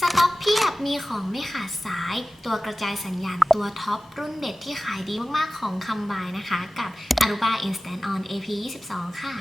สต็อกเพียบมีของไม่ขาดสาย ตัวกระจายสัญญาณตัวท็อป รุ่นเด็ดที่ขายดีมากๆของคำบายนะคะ กับ Aruba Instant On AP 22ค่ะ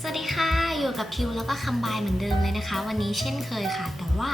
สวัสดีค่ะ อยู่กับทิวแล้วก็คำบายเหมือนเดิมเลยนะคะ วันนี้เช่นเคยค่ะ แต่ว่า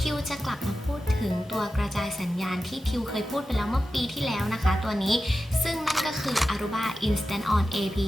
ทิวจะกลับมาพูดถึงตัวกระจายสัญญาณที่ทิวเคยพูดไปแล้วเมื่อปีที่แล้วนะคะ ตัวนี้ซึ่งนั่นก็คือ Aruba Instant On AP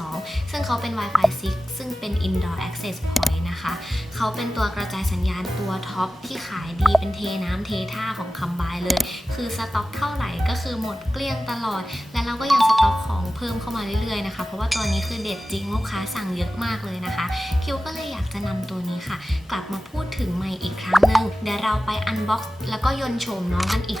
22ซึ่งเขาเป็น Wi-Fi 6 ซึ่งเป็น Indoor Access Point นะคะ เขาเป็นตัวกระจายสัญญาณตัวท็อปที่ขายดีเป็นเทน้ำเทท่าของคำบายเลย คือสต็อกเท่าไหร่ก็คือหมดเกลี้ยงตลอด และเราก็ยังสต็อกของเพิ่มเข้ามาเรื่อยๆนะคะ เพราะว่าตัวนี้คือเด็ดจริงลูกค้าสั่งเยอะมากเลยนะคะ คิวก็เลยอยากจะนำตัวนี้ค่ะ กลับมาพูดถึงใหม่อีกครั้งหนึ่งเดี๋ยวเราไปอันบ็อกซ์แล้วก็ยนโฉมน้องกันอีก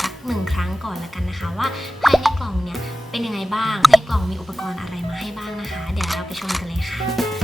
สักหนึ่งครั้งก่อนละกันนะคะ ว่าภายในกล่องเนี่ยเป็นยังไงบ้าง ในกล่องมีอุปกรณ์อะไรมาให้บ้างนะคะ เดี๋ยวเราไปชมกันเลยค่ะ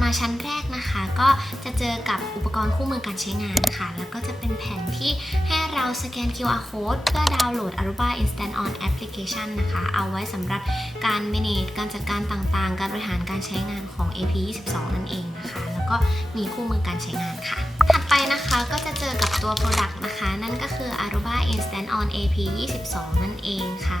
มาชั้นแรกนะคะ ก็จะเจอกับอุปกรณ์คู่มือการใช้งานค่ะ แล้วก็จะเป็นแผ่นที่ให้เราสแกน QR code เพื่อดาวน์โหลด Aruba Instant On Application นะคะ เอาไว้สำหรับการ manage การจัดการต่างๆ การบริหารการใช้งานของ AP 22นั่นเองนะคะ แล้วก็มีคู่มือการใช้งานค่ะถัดไปนะคะก็จะเจอกับตัว Product นะคะ นั่นก็คือ Aruba Instant On AP 22 นั่นเองค่ะ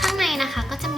ข้างในนะคะก็จะมี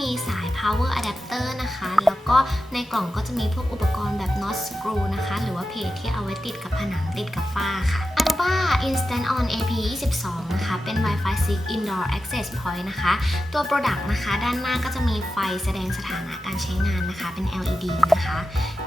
power adapter นะคะ แล้วก็ในกล่องก็จะมีพวกอุปกรณ์แบบ not screw นะคะ หรือว่าเพจที่เอาไว้ติดกับผนังติดกับฝ้าค่ะ Aruba Instant On AP 22นะคะ เป็น Wi-Fi 6 Indoor Access Point นะคะ ตัว Product นะคะ ด้านหน้าก็จะมีไฟแสดงสถานะการใช้งานนะคะ เป็น LED นะคะ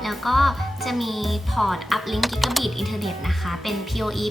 แล้วก็จะมีพอร์ต uplink gigabit internet นะคะ เป็น PoE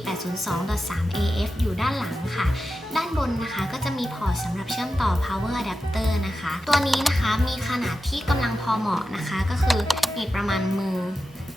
802.3 AF อยู่ด้านหลังค่ะ ด้านบนนะคะ ก็จะมีพอร์ตสำหรับเชื่อมต่อ power adapter นะคะ ตัวนี้นะคะมีขนาดที่กำลังพอเหมาะนะคะ ก็คือมีประมาณมือ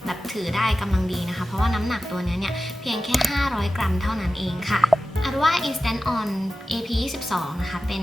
แบบถือได้กำลังดีนะคะ เพราะว่าน้ำหนักตัวนี้เนี่ยเพียงแค่ 500 กรัมเท่านั้นเองค่ะ a r u a Instant On AP 22นะคะ เป็น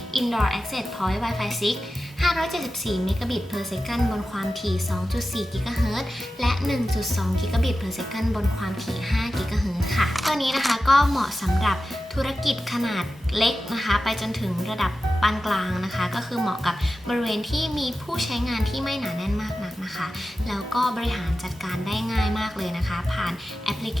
Indoor Access Point Wi-Fi 6 574 Megabit per second บนความถี่ 2.4 GHz และ 1.2 Gbps บนความถี่ 5 GHz ค่ะ ตัวนี้นะคะก็เหมาะสำหรับธุรกิจขนาดเล็กนะคะ ไปจนถึงระดับปานกลางนะคะ ก็คือเหมาะกับบริเวณที่มีผู้ใช้งานที่ไม่หนาแน่นมากนักนะคะ แล้วก็บริหารจัดการได้ง่ายากเลยนะคะ ผ่านแอปพลิเค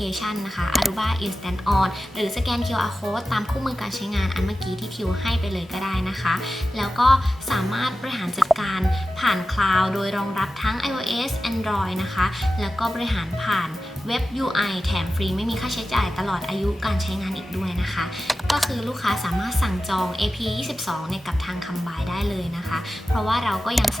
ชันนะคะ Aruba Instant On หรือสแกน QR Code ตามคู่มือการใช้งานอันเมื่อกี้ที่ทิวให้ไปเลยก็ได้นะคะ แล้วก็สามารถบริหารจัดการผ่านคลาวด์โดยรองรับทั้ง iOS Android นะคะ แล้วก็บริหารผ่านเว็บ UI แถมฟรีไม่มีค่าใช้จ่ายตลอดอายุการใช้งานอีกด้วยนะคะ ก็คือลูกค้าสามารถสั่งจอง AP 22เนี่ยกับทางคำบายได้เลยนะคะ เพราะว่าเราก็ยังส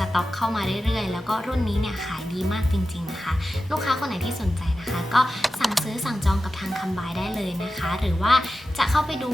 ต็อกเข้ามาเรื่อยๆ แล้วก็รุ่นนี้เนี่ยขายดีมากจริงๆนะคะ ลูกค้าคนไหนที่สนใจนะคะ ก็สั่งซื้อสั่งจองกับทางคำบายได้เลยนะคะ หรือว่าจะเข้าไปดู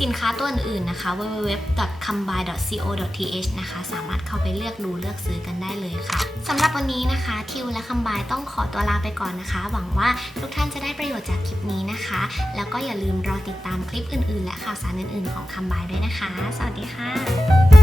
สินค้าตัวอื่นๆนะคะ www.combine.co.th นะคะ สามารถเข้าไปเลือกดูเลือกซื้อกันได้เลยค่ะสำหรับวันนี้นะคะทิวและคำบายต้องขอตัวลาไปก่อนนะคะ หวังว่าทุกท่านจะได้ประโยชน์จากคลิปนี้นะคะ แล้วก็อย่าลืมรอติดตามคลิปอื่นๆ และข่าวสารอื่นๆ ของคำบายด้วยนะคะ สวัสดีค่ะ